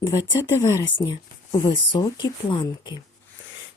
20 вересня. Високі планки.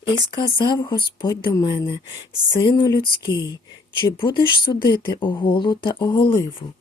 І сказав Господь до мене, Сину людський, чи будеш судити оголу та оголиву?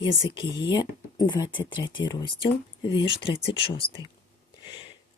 Язикіє, 23 розділ, вірш 36.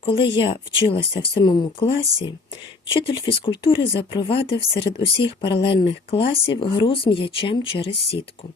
Коли я вчилася в сьомому класі, вчитель фізкультури запровадив серед усіх паралельних класів гру з м'ячем через сітку.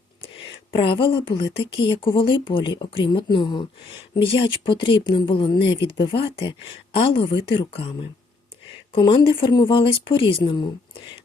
Правила були такі, як у волейболі, окрім одного. М'яч потрібно було не відбивати, а ловити руками. Команди формувались по-різному.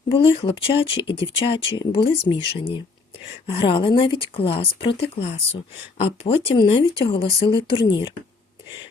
Були хлопчачі і дівчачі, були змішані. Грали навіть клас проти класу, а потім навіть оголосили турнір.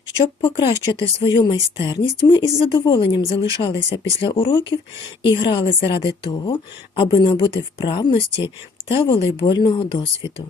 Щоб покращити свою майстерність, ми із задоволенням залишалися після уроків і грали заради того, аби набути вправності та волейбольного досвіду.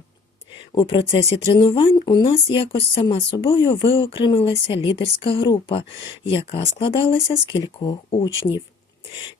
У процесі тренувань у нас якось сама собою виокремилася лідерська група, яка складалася з кількох учнів.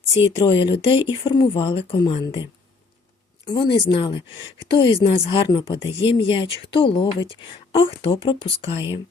Ці троє людей і формували команди. Вони знали, хто із нас гарно подає м'яч, хто ловить, а хто пропускає.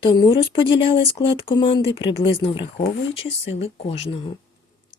Тому розподіляли склад команди, приблизно враховуючи сили кожного.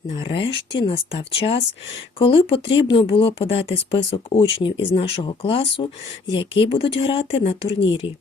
Нарешті настав час, коли потрібно було подати список учнів із нашого класу, які будуть грати на турнірі.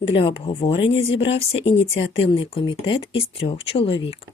Для обговорення зібрався ініціативний комітет із трьох чоловік.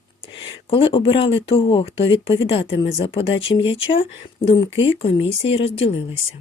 Коли обирали того, хто відповідатиме за подачі м'яча, думки комісії розділилися.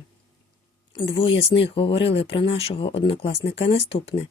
Двоє з них говорили про нашого однокласника наступне.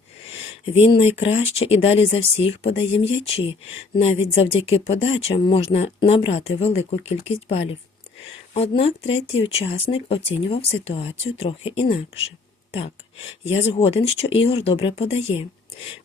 Він найкраще і далі за всіх подає м'ячі. Навіть завдяки подачам можна набрати велику кількість балів. Однак третій учасник оцінював ситуацію трохи інакше. Так, я згоден, що Ігор добре подає.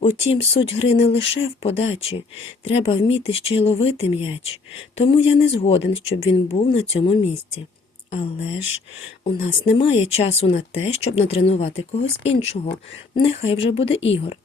Утім, суть гри не лише в подачі, треба вміти ще й ловити м'яч, тому я не згоден, щоб він був на цьому місці. Але ж у нас немає часу на те, щоб натренувати когось іншого. Нехай вже буде Ігор.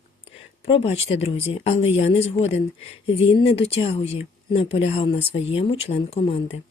Пробачте, друзі, але я не згоден. Він не дотягує, наполягав на своєму член команди.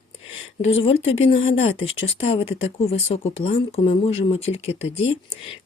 Дозволь тобі нагадати, що ставити таку високу планку ми можемо тільки тоді,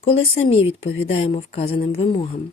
коли самі відповідаємо вказаним вимогам.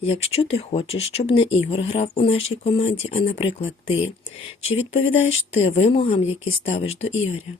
Якщо ти хочеш, щоб не Ігор грав у нашій команді, а, наприклад, ти, чи відповідаєш ти вимогам, які ставиш до Ігоря?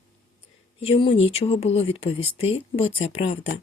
Йому нічого було відповісти, бо це правда.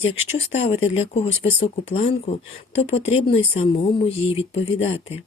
Якщо ставити для когось високу планку, то потрібно й самому їй відповідати.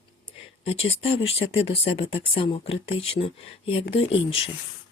А чи ставишся ти до себе так само критично, як до інших?